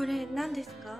これ何ですか？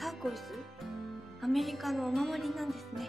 ターコイズアメリカのお守りなんですね。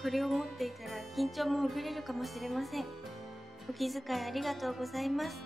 これを持っていたら緊張もほぐれるかもしれません。お気遣いありがとうございます。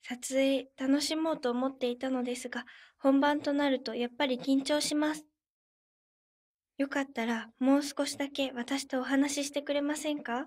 撮影楽しもうと思っていたのですが、本番となるとやっぱり緊張します。よかったらもう少しだけ私とお話ししてくれませんか？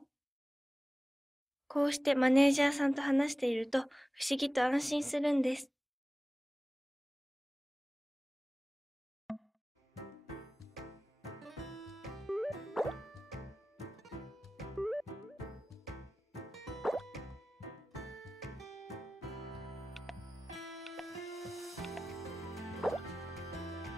こうしてマネージャーさんと話していると不思議と安心するんです。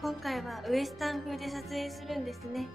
今回はウエスタン風で撮影するんですね。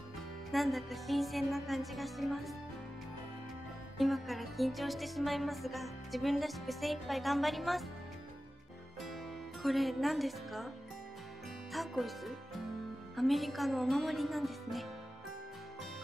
なんだか新鮮な感じがします。今から緊張してしまいますが、自分らしく精一杯頑張ります。これ何ですか？ターコイズアメリカのお守りなんですね。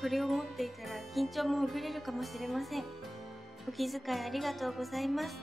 これを持っていたら緊張もほぐれるかもしれません。お気遣いありがとうございます。